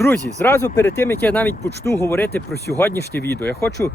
Друзі, зразу перед тим як я навіть почну говорити про сьогоднішнє відео, я хочу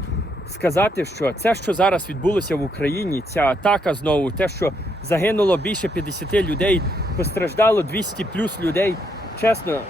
сказати, що це, що зараз відбулося в Україні, ця атака знову, те, що загинуло більше 50 людей, постраждало 200 плюс людей. Чесно,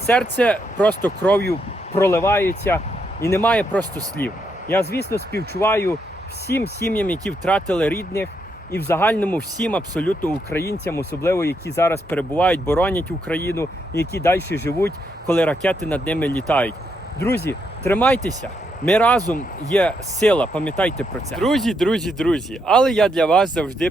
серце просто кров'ю проливається і немає просто слів. Я, звісно, співчуваю всім сім'ям, які втратили рідних, і в загальному всім абсолютно українцям, особливо які зараз перебувають, боронять Україну, які далі живуть, коли ракети над ними літають. Друзі, тримайтеся. Ми разом є сила, пам'ятайте про це. Друзі, друзі, друзі. Але я для вас завжди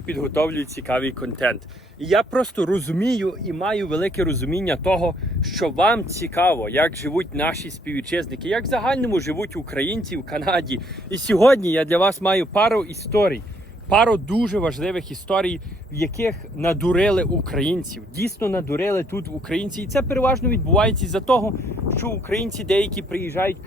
підготовлюю цікавий контент. І я просто розумію і маю велике розуміння того, що вам цікаво, як живуть наші співвітчизники, як в загальному живуть українці в Канаді. І сьогодні я для вас маю пару історій. Пару дуже важливих історій, яких надурили українців. Дійсно надурили тут українці. І це переважно відбувається із-за того, що українці деякі приїжджають в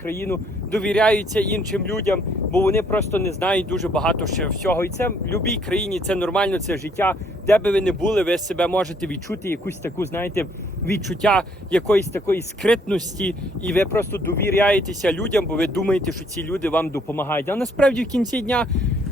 країну, довіряються іншим людям, бо вони просто не знають дуже багато ще всього. І це в будь-якій країні це нормально, це життя. Де би ви не були, ви себе можете відчути якусь таку, знаєте, відчуття якоїсь такої скритності, і ви просто довіряєтеся людям, бо ви думаєте, що ці люди вам допомагають. А насправді в кінці дня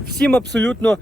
всім абсолютно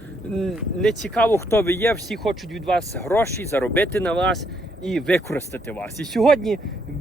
не цікаво, хто ви є. Всі хочуть від вас гроші, заробити на вас і використати вас. І сьогодні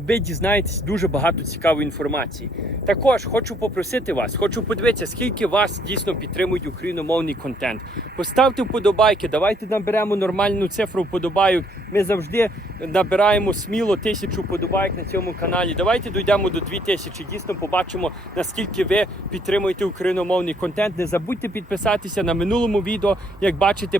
ви дізнаєтесь дуже багато цікавої інформації. Також хочу попросити вас, хочу подивитися, скільки вас дійсно підтримують україномовний контент. Поставте вподобайки, давайте наберемо нормальну цифру вподобайок. Ми завжди набираємо сміло тисячу вподобайок на цьому каналі. Давайте дійдемо до дві тисячі. Дійсно побачимо, наскільки ви підтримуєте україномовний контент. Не забудьте підписатися на минулому відео. Як бачите,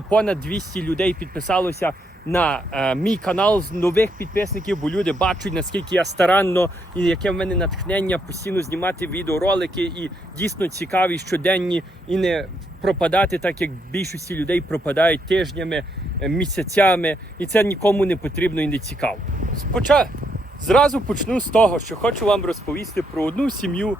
понад 200 людей підписалося на е, мій канал з нових підписників, бо люди бачать, наскільки я старанно і яке в мене натхнення постійно знімати відеоролики і дійсно цікаві щоденні, і не пропадати так, як більшості людей пропадають тижнями, е, місяцями, і це нікому не потрібно і не цікаво. Спочатку зразу почну з того, що хочу вам розповісти про одну сім'ю,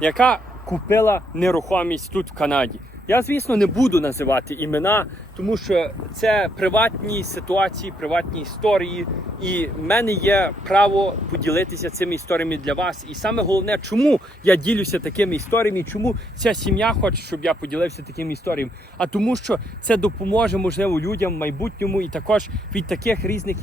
яка купила нерухомість тут в Канаді. Я, звісно, не буду називати імена, тому що це приватні ситуації, приватні історії, і в мене є право поділитися цими історіями для вас. І саме головне, чому я ділюся такими історіями, чому ця сім'я хоче, щоб я поділився такими історіями. А тому, що це допоможе, можливо, людям в майбутньому, і також від таких різних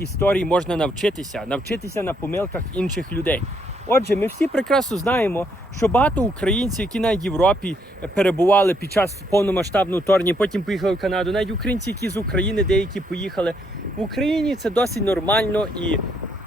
історій можна навчитися, навчитися на помилках інших людей. Отже, ми всі прекрасно знаємо, що багато українців, які в Європі перебували під час повномасштабного вторгнення, потім поїхали в Канаду, навіть українці, які з України деякі поїхали. В Україні це досить нормально і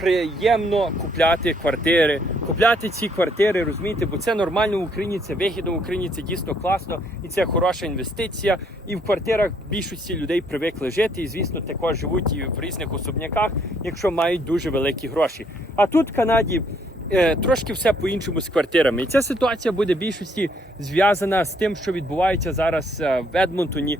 приємно купляти квартири, купляти ці квартири, розумієте, бо це нормально в Україні, це вигідно в Україні, це дійсно класно і це хороша інвестиція. І в квартирах більшості людей привикли жити. І звісно, також живуть і в різних особняках, якщо мають дуже великі гроші. А тут в Канаді. Е, Трошки все по-іншому з квартирами. І ця ситуація буде більшості зв'язана з тим, що відбувається зараз е, в Едмонтоні.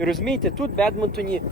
І розумієте, тут в Едмонтоні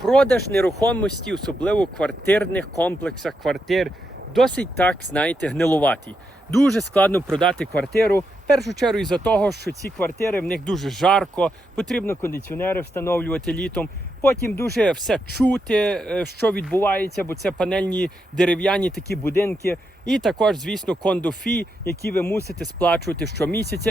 продаж нерухомості, особливо в квартирних комплексах квартир, досить так, знаєте, гнилуватий. Дуже складно продати квартиру. В першу чергу із-за того, що ці квартири в них дуже жарко, потрібно кондиціонери встановлювати літом. Потім дуже все чути, е, що відбувається, бо це панельні дерев'яні такі будинки. І також, звісно, кондофі, які ви мусите сплачувати щомісяця,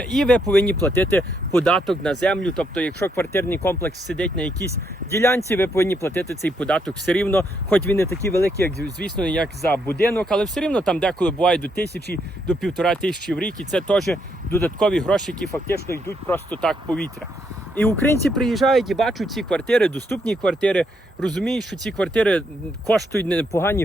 і ви повинні платити податок на землю. Тобто, якщо квартирний комплекс сидить на якійсь ділянці, ви повинні платити цей податок все рівно, хоч він не такий великий, як звісно, як за будинок, але все рівно там деколи буває до тисячі, до півтора тисячі в рік, і це теж додаткові гроші, які фактично йдуть просто так повітря. І українці приїжджають і бачать ці квартири, доступні квартири, розуміють, що ці квартири коштують непогані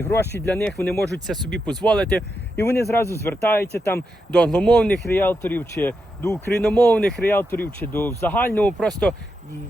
гроші для них, вони можуть це собі дозволити. І вони зразу звертаються там до англомовних ріелторів, чи до україномовних ріелторів, чи до загального, просто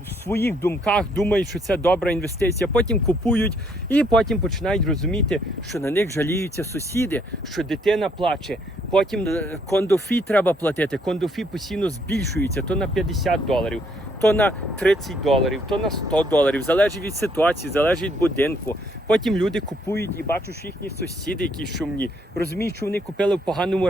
в своїх думках думають, що це добра інвестиція. Потім купують і потім починають розуміти, що на них жаліються сусіди, що дитина плаче. Потім е, кондофі треба платити. Кондофі постійно збільшується то на 50 доларів, то на 30 доларів, то на 100 доларів. Залежить від ситуації, залежить від будинку. Потім люди купують і бачу, що їхні сусіди якісь шумні. Розуміють, що вони купили в поганому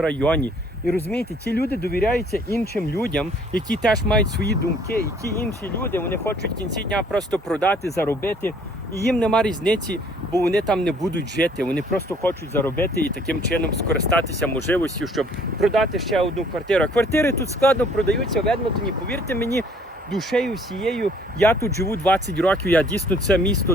районі. І розумієте, ті люди довіряються іншим людям, які теж мають свої думки. І ті інші люди вони хочуть в кінці дня просто продати, заробити. І їм нема різниці, бо вони там не будуть жити. Вони просто хочуть заробити і таким чином скористатися можливістю, щоб продати ще одну квартиру. Квартири тут складно продаються в Едмонтоні. Повірте мені, душею всією. Я тут живу 20 років. Я дійсно це місто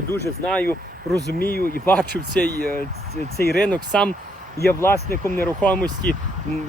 дуже знаю, розумію і бачив цей, е, цей ринок. Сам є власником нерухомості.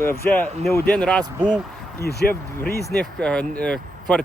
Е, Вже не один раз був і жив в різних е, е,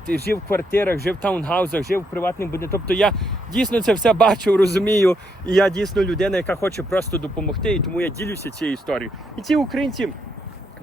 жив в квартирах, жив в таунгаузах, жив в приватних будинках. Тобто я дійсно це все бачив, розумію. І я дійсно людина, яка хоче просто допомогти, і тому я ділюся цією історією. І ці українці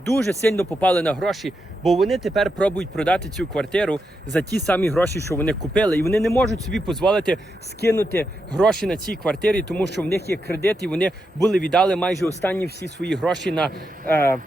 дуже сильно попали на гроші, бо вони тепер пробують продати цю квартиру за ті самі гроші, що вони купили, і вони не можуть собі дозволити скинути гроші на цій квартирі, тому що в них є кредит, і вони були віддали майже останні всі свої гроші на е,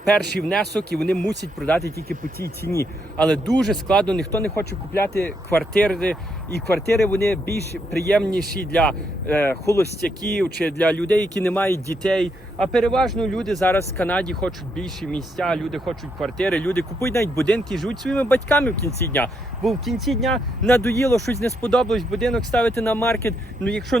перший внесок, і вони мусять продати тільки по цій ціні. Але дуже складно, ніхто не хоче купляти квартири, і квартири вони більш приємніші для е, холостяків чи для людей, які не мають дітей. А переважно люди зараз в Канаді хочуть більші місця, люди хочуть квартири, люди купують навіть будинки, живуть своїми батьками в кінці дня. Бо в кінці дня надоїло щось не сподобалось, будинок ставити на маркет. Ну якщо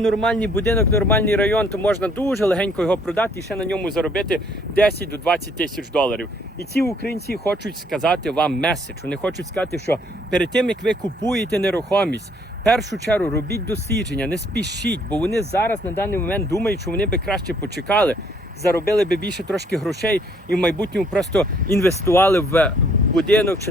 нормальний будинок, нормальний район, то можна дуже легенько його продати і ще на ньому заробити 10 до 20 тисяч доларів. І ці українці хочуть сказати вам меседж. Вони хочуть сказати, що перед тим як ви купуєте нерухомість. Першу чергу робіть дослідження, не спішіть, бо вони зараз на даний момент думають, що вони би краще почекали, заробили би більше трошки грошей і в майбутньому просто інвестували в будинок чи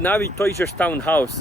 навіть той же ж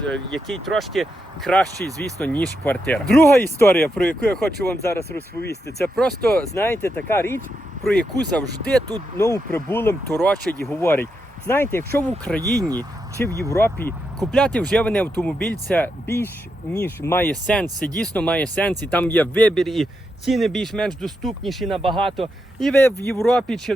е, який трошки кращий, звісно, ніж квартира. Друга історія, про яку я хочу вам зараз розповісти, це просто знаєте така річ, про яку завжди тут новоприбулим торочать і говорять. Знаєте, якщо в Україні чи в Європі купляти вживаний автомобіль, це більш ніж має сенс. Це дійсно має сенс, і там є вибір, і ціни більш-менш доступніші набагато. І ви в Європі чи,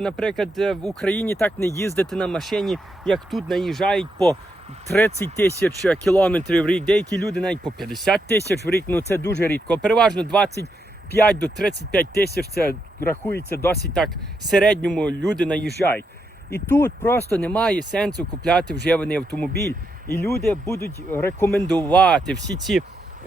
наприклад, е, в Україні так не їздите на машині, як тут наїжджають по 30 тисяч е, кілометрів в рік. Деякі люди навіть по 50 тисяч в рік. Ну це дуже рідко. Переважно 20 5 до 35 тисяч це рахується досить так середньому люди наїжджають. І тут просто немає сенсу купляти вживаний автомобіль. І люди будуть рекомендувати всі ці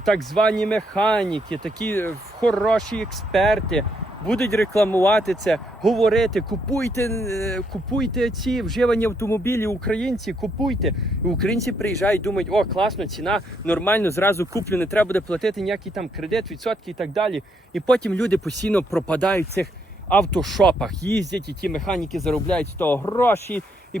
так звані механіки, такі е, хороші експерти. Будуть рекламувати це, говорити, купуйте, е, купуйте ці вживані автомобілі, українці, купуйте. І українці приїжджають, думають, о, класно, ціна нормально, зразу куплю, не треба буде платити ніякий там кредит, відсотки і так далі. І потім люди постійно пропадають в цих автошопах, їздять, і ті механіки заробляють з того гроші, і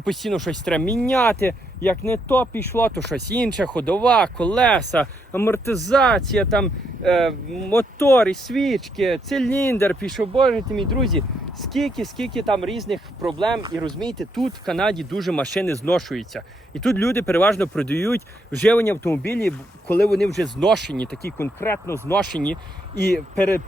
постійно щось треба міняти. Як не то пішло, то щось інше, ходова, колеса, амортизація, там е, мотор свічки, циліндр пішов. Боже ти мій друзі, скільки, скільки там різних проблем. І розумієте, тут в Канаді дуже машини зношуються. І тут люди переважно продають вживані автомобілі, коли вони вже зношені, такі конкретно зношені, і пере,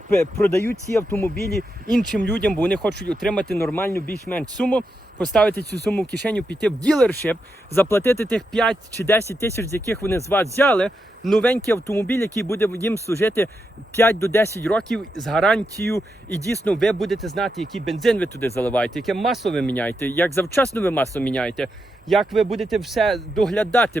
продають ці автомобілі іншим людям, бо вони хочуть отримати нормальну більш-менш суму. Поставити цю суму в кишеню, піти в ділершип, заплатити тих 5 чи 10 тисяч, з яких вони з вас взяли, новенький автомобіль, який буде їм служити 5 до 10 років з гарантією. І дійсно ви будете знати, який бензин ви туди заливаєте, яке масло ви міняєте, як завчасно ви масло міняєте, як ви будете все доглядати,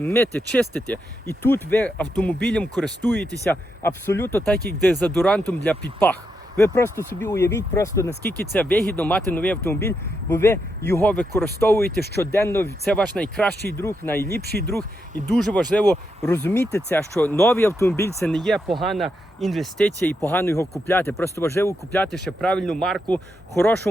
мити, чистити. І тут ви автомобілем користуєтеся абсолютно так, як дезодорантом для підпах. Ви просто собі уявіть, просто наскільки це вигідно мати новий автомобіль, бо ви його використовуєте щоденно. Це ваш найкращий друг, найліпший друг. І дуже важливо розуміти це, що новий автомобіль це не є погана інвестиція і погано його купляти. Просто важливо купляти ще правильну марку, хорошу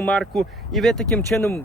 марку, і ви таким чином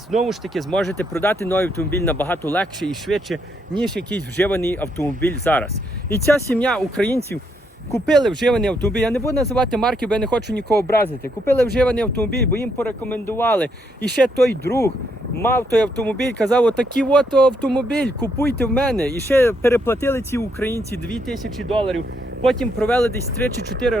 знову ж таки зможете продати новий автомобіль набагато легше і швидше, ніж якийсь вживаний автомобіль зараз. І ця сім'я українців. Купили вживаний автомобіль. Я не буду називати марки, бо я не хочу нікого образити. Купили вживаний автомобіль, бо їм порекомендували. І ще той друг мав той автомобіль, казав: отакий от автомобіль, купуйте в мене. І ще переплатили ці українці 2 тисячі доларів. Потім провели десь 3 чи 4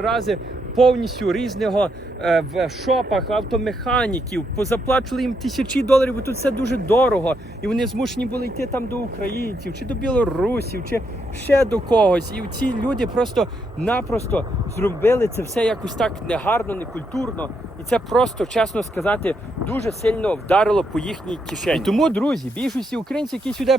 рази повністю різного е, в шопах автомеханіків, позаплачували їм тисячі доларів, бо тут все дуже дорого. І вони змушені були йти там до українців, чи до білорусів, чи ще до когось. І ці люди просто-напросто зробили це все якось так негарно, некультурно. І це просто, чесно сказати, дуже сильно вдарило по їхній кишені. І тому, друзі, більшості українців, які сюди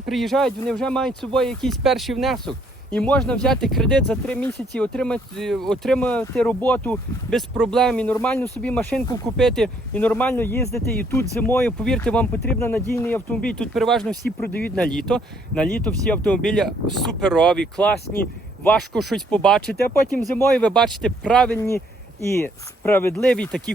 приїжджають, вони вже мають з собою якийсь перший внесок. І можна взяти кредит за три місяці, отримати, отримати роботу без проблем і нормально собі машинку купити і нормально їздити. І тут зимою, повірте, вам потрібен надійний автомобіль. Тут переважно всі продають на літо. На літо всі автомобілі суперові, класні, важко щось побачити. А потім зимою ви бачите правильні і справедливі такі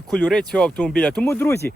кольори цього автомобіля. Тому, друзі,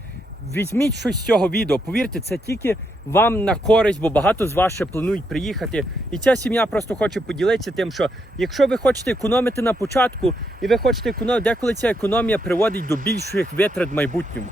візьміть щось з цього відео. Повірте, це тільки вам на користь, бо багато з вас ще планують приїхати. І ця сім'я просто хоче поділитися тим, що якщо ви хочете економити на початку, і ви хочете економити, деколи ця економія приводить до більших витрат в майбутньому.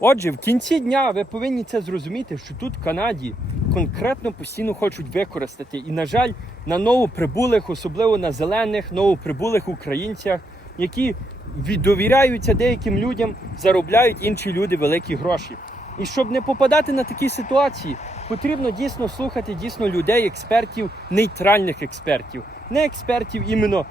Отже, в кінці дня ви повинні це зрозуміти, що тут в Канаді конкретно постійно хочуть використати. І, на жаль, на новоприбулих, особливо на зелених, новоприбулих українцях, які довіряються деяким людям, заробляють інші люди великі гроші. І щоб не попадати на такі ситуації, потрібно дійсно слухати дійсно людей, експертів, нейтральних експертів, не експертів іменно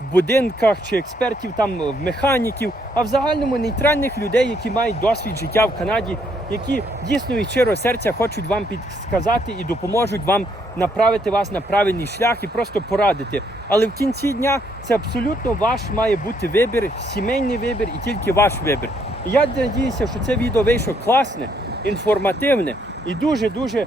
в будинках чи експертів там в механіків, а в загальному нейтральних людей, які мають досвід життя в Канаді, які дійсно від щирого серця хочуть вам підсказати і допоможуть вам направити вас на правильний шлях і просто порадити. Але в кінці дня це абсолютно ваш має бути вибір, сімейний вибір і тільки ваш вибір. Я надіюся, що це відео вийшло класне, інформативне і дуже дуже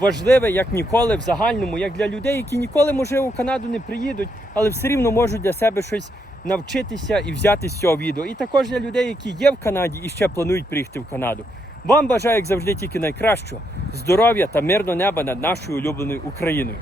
важливе, як ніколи в загальному, як для людей, які ніколи, можливо, в Канаду не приїдуть, але все рівно можуть для себе щось навчитися і взяти з цього відео. І також для людей, які є в Канаді і ще планують приїхати в Канаду. Вам бажаю, як завжди, тільки найкращого здоров'я та мирного неба над нашою улюбленою Україною.